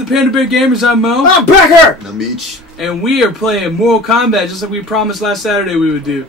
guys, we're the Panda Bear Gamers. I'm Mo, I'm Becker! Now, Meech. and we are playing Mortal Kombat just like we promised last Saturday we would do.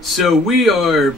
So we are,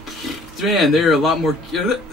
man, there are a lot more.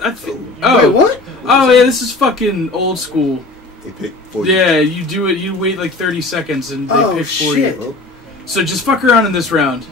I think, oh, Wait, what? Oh yeah, this is fucking old school. They picked for you. Yeah, you do it. You wait like 30 seconds and they Oh, pick for shit. you. So just fuck around in this round.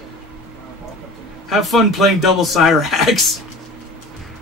Have fun playing double Cyrax.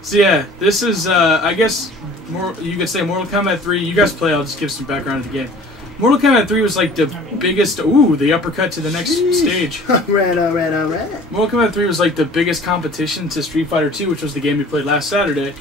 So yeah, this is uh, I guess more you could say Mortal Kombat 3. You guys play. I'll just give some background of the game. Mortal Kombat 3 was like the biggest. Ooh, the uppercut to the next stage. Alright, alright, alright. Mortal Kombat 3 was like the biggest competition to Street Fighter 2, which was the game we played last Saturday.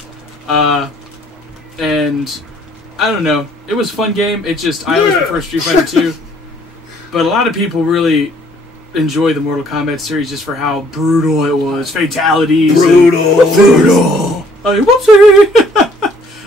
Uh, and I don't know, it was a fun game. It just I always Yeah. prefer Street Fighter 2, but a lot of people really enjoy the Mortal Kombat series just for how brutal it was, fatalities, Brutal. brutal. Like, whoopsie.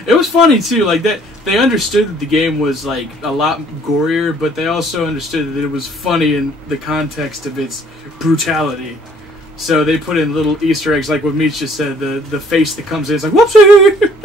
it was funny too, like that. They understood that the game was like a lot gorier, but they also understood that it was funny in the context of its brutality. So they put in little Easter eggs, like what Meech just said. The the face that comes in is like whoopsie.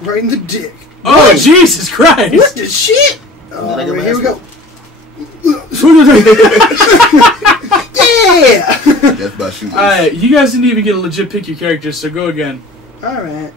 Right in the dick. oh Whoa. Jesus Christ! What the shit? Oh, I got here we go. Yeah! Death by shooting. Alright, you guys didn't even get a legit pick your character, so go again. Alright.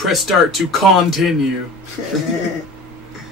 Press start to continue.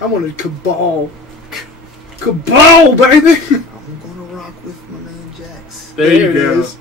I wanted Kabal. Kabal, baby! I'm gonna rock with my man Jax. There, you it go. is.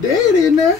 There it is now.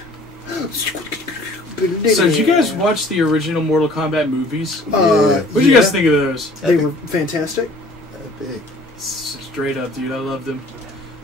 So did you guys watch the original Mortal Kombat movies? Uh, What did you guys think of those? They were fantastic. Epic. Straight up, dude, I loved them.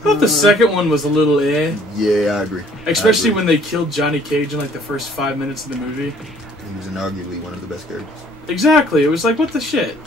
I thought the second one was a little eh, Yeah, I agree. especially I agree. when they killed Johnny Cage in like the first five minutes of the movie. he was inarguably one of the best characters. Exactly, it was like, what the shit?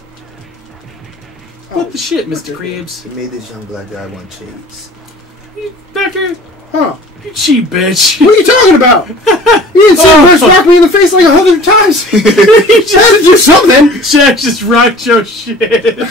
Oh, What the shit, Mr. Krebs? He made this young black guy want chase. You Becker, Huh. you cheap bitch. What are you talking about? You didn't see Oh. Chris rock me in the face like a hundred times. you Had just, to do something. Jack just rocked your shit.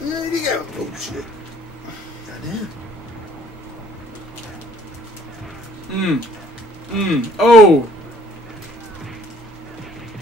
There you go. Oh shit. Goddamn. Mmm. Mmm. Oh.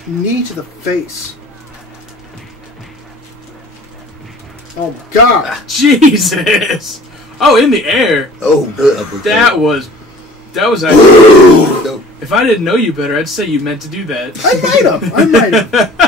Knee to the face. Oh my god. Jesus. Oh, in the air. Oh. That was. That was actually. If I didn't know you better, I'd say you meant to do that. I might have. I might have.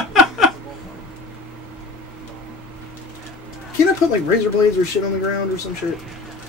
Can I put like razor blades or shit on the ground or some shit?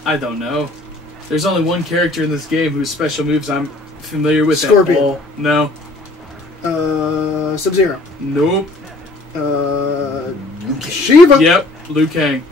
I don't know. There's only one character in this game whose special moves I'm familiar with Scorpion. at all. No. Uh, Sub Zero. Nope. Uh, Sheeva. Yep. Liu Kang.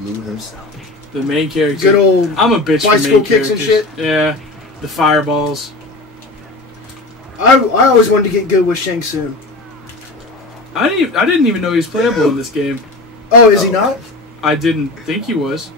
Lou himself. The main character. Good old. I'm a bitch for bicycle main kicks and characters. Yeah. The fireballs. I, I always wanted to get good with Shang Tsung. I didn't. Even, I didn't even know he was playable in this game. Oh, is he Oh. not? I didn't think he was.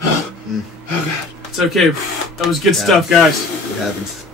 Mm. It's okay. That was good stuff, guys. What happens?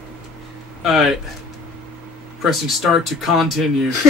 All right. Pressing start to continue.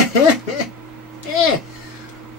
Eh.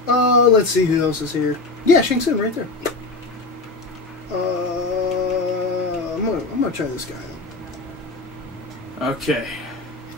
Uh, let's see who else is here. Yeah, Shang Tsung right there. Uh, I'm gonna, I'm gonna try this guy Okay.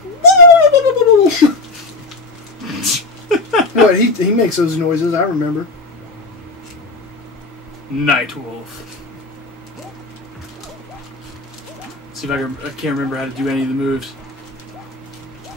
what he he makes those noises? I remember. Nightwolf. See if I can. I can't remember how to do any of the moves.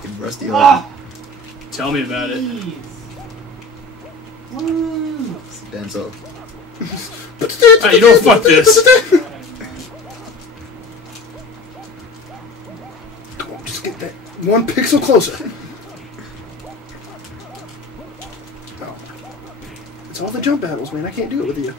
Get rusty ah! on. Tell me about it. Dance off. Hey, you know what? Fuck this. Come on, just get that one pixel closer. Oh. It's all the jump battles, man. I can't do it with you.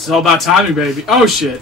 It's all about timing, baby. Oh shit.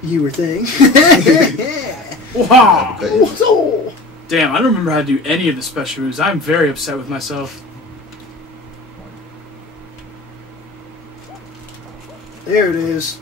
You were thing. Wow. oh, Damn, I don't remember how to do any of the special moves. I'm very upset with myself. there it is.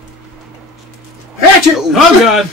Hatchet. Oh, oh god.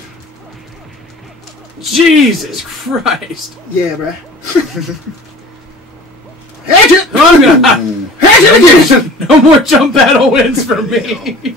Jesus Christ. Yeah, bruh. Hatchet! Oh god. Hatchet again! No more jump battle wins for me.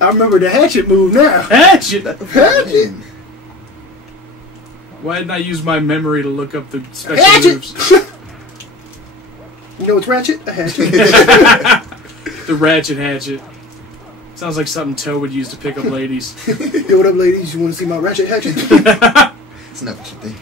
I remember the hatchet move now. Hatchet. Man. Why didn't I use my memory to look up the special Hatchet! moves? You know what's ratchet? A hatchet. The ratchet hatchet. Sounds like something Toe would use to pick up ladies. Yo, what up, ladies? You want to see my ratchet hatchet? It's not what you think.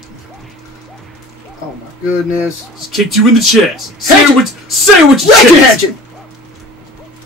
oh my goodness. Just kicked you in the chest. Say Hatchet! with say with your Ratchet chest. hatchet!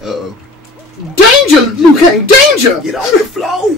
Uh oh. Danger, Liu Kang! Danger! Get on the floor.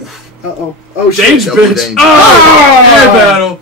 Uh oh. Oh shit. Danger, bitch. danger. Oh, Ah! air battle.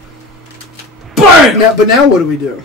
Bam. Now, but now what do we do?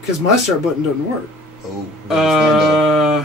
Because my start button doesn't work. Oh. we gotta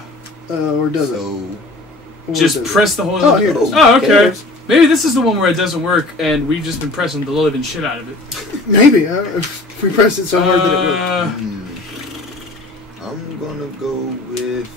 stand Uh, Uh, or up. does it? So. Or just does it? press the whole. Oh, here it is. Oh, There okay. Maybe this is the one where it doesn't work, and we've just been pressing the living shit out of it. Maybe. Uh, if we pressed it so hard that it worked. Uh, Hmm. I'm gonna go with.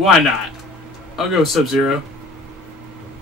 Why not? I'll go Sub Zero.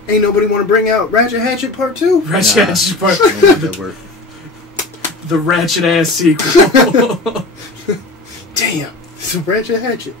Ain't nobody want to bring out Ratchet Hatchet Part 2? Ratchet Nah. Hatchet part, I don't think that work. the ratchet ass sequel. Damn. It's a Ratchet Hatchet.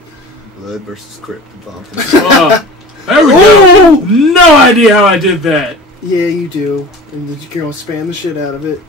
Blood versus Crip. Bomb. oh, there we go. No idea how I did that. Yeah, you do. And then you can spam the shit out of it.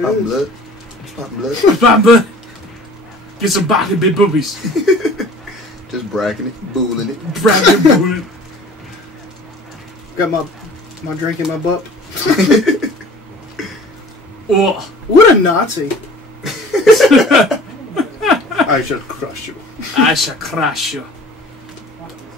Pop blood. Pop blood. Bamba. Get some body big boobies. Just bracking it, booling it. Brandon Bullet. Got my my drink in my butt. Oh, What a Nazi. I shall crush you. I shall crush you.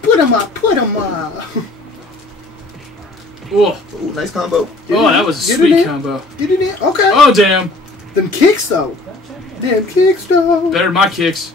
Put him up, put him up. Oh, Ooh, nice combo. oh, that was a Get sweet in it. combo. Did it? Okay. Oh, damn. Them kicks though. Damn kicks though. Better than my kicks.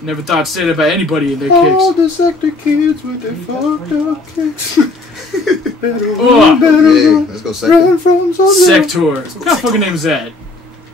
Never thought said say that about anybody in their All kicks. the Sektor kids with their fucked up kicks. better Oh. run, better Yeah, run, let's go run second. from some Sektor. What kind of fucking name is that?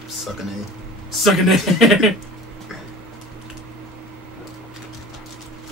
Sucking A. Sucking it.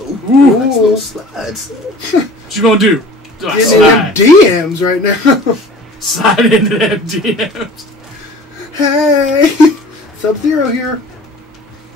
Ooh, Ooh. nice little slides. what you gonna do? Do I Getting them? DMs right now. Slide into them DMs. hey, Sub Zero here.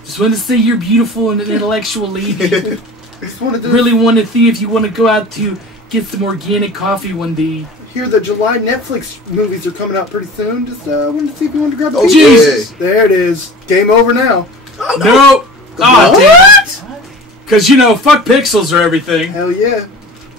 Just wanted to say you're beautiful and an intellectual lady. Just wanted to really want to see if you want to go out to get some organic coffee one day. Here, the July Netflix movies are coming out pretty soon. Just uh, wanted to see if you wanted to grab the Oh, piece. Jesus. There it is. Game over now. No. Oh, What? damn. Because, you know, fuck pixels or everything. Hell yeah.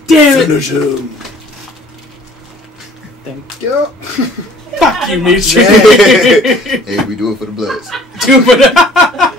Damn it. him. Thank Yo. Fuck you, Mitri. hey, we do it for the bloods. Dude, but- Alright,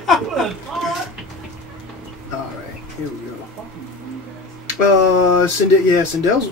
Uh, Sindel, yeah, Sindel's,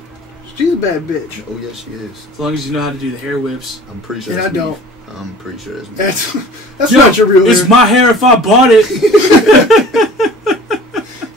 she's a bad bitch. Oh yes, she is. as long as you know how to do the hair whips. I'm pretty sure. And that's I don't. beef. I'm pretty sure that's. beef. That's, that's Yo, not your real It's hair. my hair if I bought it.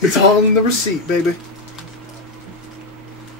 It's all in the receipt, baby.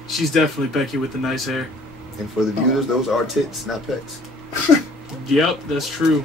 She's definitely Becky with the nice hair. And for the viewers, those are tits, not pecs. Yep, that's true.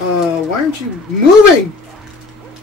Uh, why aren't you moving?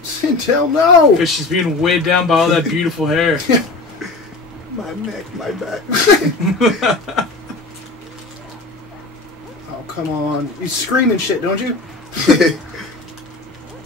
Sindel, no! Because she's being weighed down by all that beautiful hair. My neck, my back. Oh, come on. You scream and shit, don't you?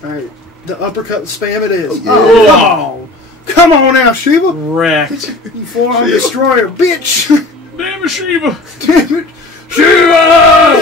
Alright, the uppercut spam it is. Oh, oh yeah. Oh, come on. Now, Sheeva. Wrecked. You forearm destroyer, bitch. Damn it, Sheba. Damn it. Sheba!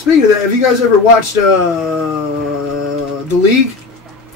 Speaking of that, have you guys ever watched uh, The League?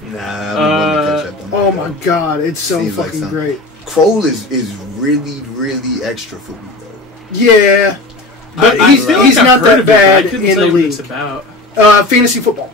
Nah, I'm gonna catch up on that. Oh my god, it's so Seems fucking something. great. Kroll is is really really extra for me though. Yeah. But I- I he's, feel he's like not that of it, bad in the you what league. it's about. Uh, fantasy football.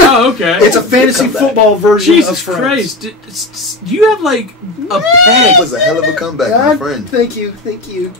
Oh, okay. It's a fantasy football version Jesus of Friends. Christ. d- s- s- You have like a That peg. was a hell of a comeback, my friend. Thank you, thank you,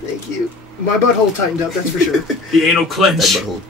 thank you. My butthole tightened up, that's for sure. The anal That butthole.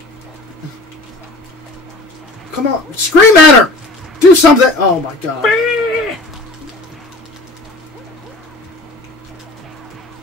Come on, scream at her! Do something! Oh my god.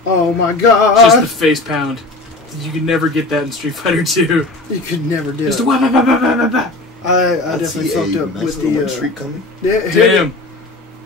Oh my god. Just the face pound. You could never get that in Street Fighter 2. You could never do Just it. the wah, wah, wah, wah, wah, wah, wah. I, I I definitely see fucked a up nice with the. win Uh, streak coming. yeah, Damn.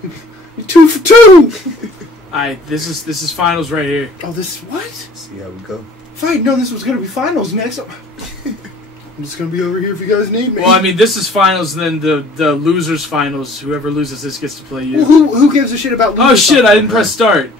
Two for two! Alright, this is this is finals right here. Oh, this. What? See how we go. Fight? No, this was gonna be finals next. I'm just gonna be over here if you guys need me. Well, I mean, this is finals, and then the the losers finals. Whoever loses this gets to play you. Well, who who gives a shit about? Losing? Oh shit! something? I didn't press start.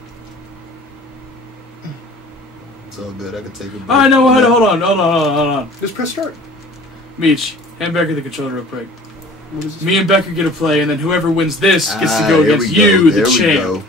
It's all good. I can take a break. I know. Hold on, hold on, hold on, hold on, hold on. Just press start. Meech, hand Becker the controller real quick. What is this? Me and Becker get to play, and then whoever wins this gets to Ah, go against we go. you, the There we champ. go.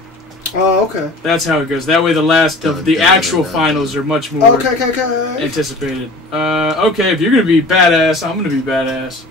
Oh, okay. That's how it goes. That way, the last of the actual dun, dun, finals are much more Okay, okay, okay. anticipated. Uh, okay, if you're gonna be badass, I'm gonna be badass.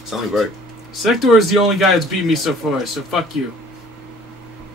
It's only right. Sektor is the only guy that's beat me so far, so fuck you.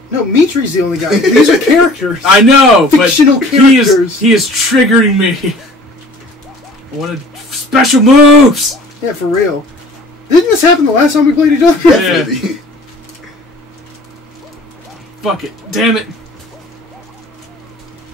No, Mitri's the only guy. These are characters. I know, but Fictional he is characters. he is triggering me. I wanted special moves. Yeah, for real. Didn't this happen the last time we played each other? Yeah. Definitely. Fuck it, damn it,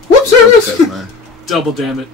Whoops, That's service. double damn it.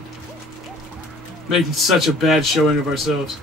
Making such a bad showing of ourselves.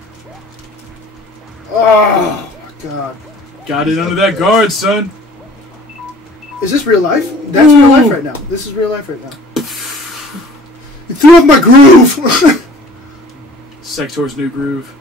Oh my god. Got it under that guard, son. Is this real life? That's real life right now. This is real life right now. You threw off my groove. Sektor's new groove.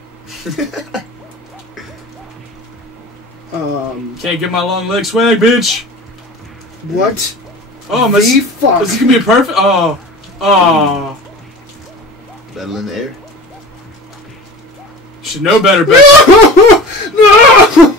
um, Can't get my long leg swag, bitch. What? Oh, my. the fuck? Is this gonna be a perfect? Oh, oh. Battle in the air. Should know better, Becker. no!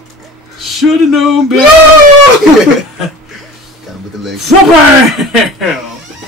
Should have known better. Kind of with the legs.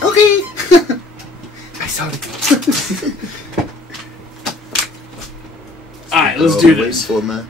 Okay. I saw it. All right, let's Oh, do this. For it, man.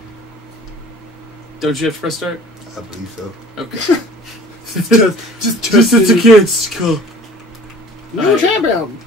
Don't you have to press start? I believe so. Okay. just, just, Just just it's a kid's cool. No champion.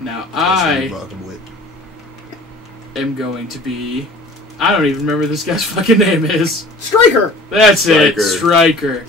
Now I I'm rocking with. am going to be. I don't even remember this guy's fucking name is. Stryker. That's it, Stryker. Stryker.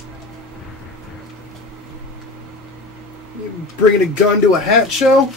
Bringing a gun to a hat show?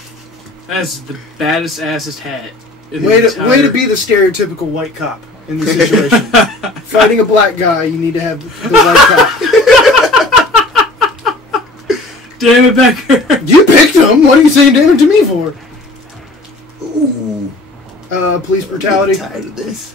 That's the baddest assest hat. in the Way to entire- way to be the stereotypical white cop in this situation. Fighting a black guy, you need to have the white cop. Damn it, Becker. You picked him. What are you saying damn it to me for? Ooh. Uh, police I'm brutality. tired of this.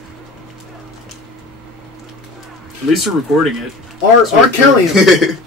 At least we're recording it. R. R. Kelly.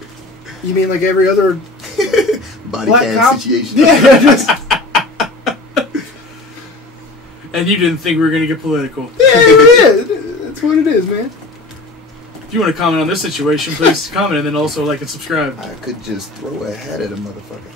You mean like every other Body black cam cop? situation. Yeah, just And you didn't think we were going to get political. yeah, it is. That's what it is, man. If you want to comment on this situation, please comment and then also like and subscribe. I could just throw a hat at a motherfucker.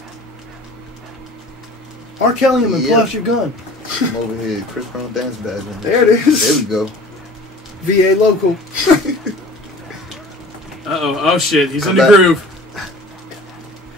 R. Kelly him and Yeah. pull out your gun. I'm over here, Chris Brown dance badge. on There it is. There we go. VA local. Uh oh, oh shit, he's Come in the back. groove.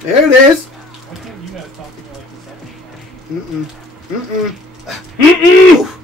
There it is. Why can't you guys talk to me like this? Mm-mm. Mm-mm.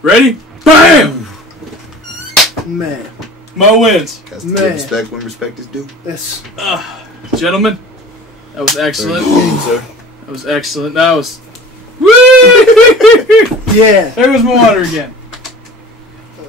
Ready? BAM! Man, Mo wins. Got to Man. give respect when respect is due. that's Gentlemen, that was excellent. Game, sir. That was excellent. That was. Woo! yeah. there goes my water again.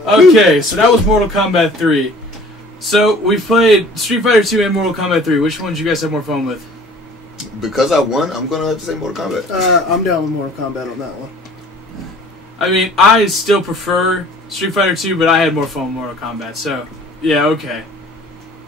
Okay, so that was Mortal Kombat 3. So we played Street Fighter 2 and Mortal Kombat 3. Which one did you guys have more fun with? Because I won, I'm gonna have to say Mortal Kombat. Uh, I'm down with Mortal Kombat on that one. I mean, I still prefer Street Fighter 2, but I had more fun with Mortal Kombat. So, yeah, okay.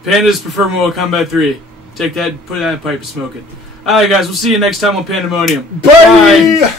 Pandas prefer Mortal Kombat 3. Take that, put that in a pipe and smoke it. Alright, guys, we'll see you next time on Pandamonium. Bye.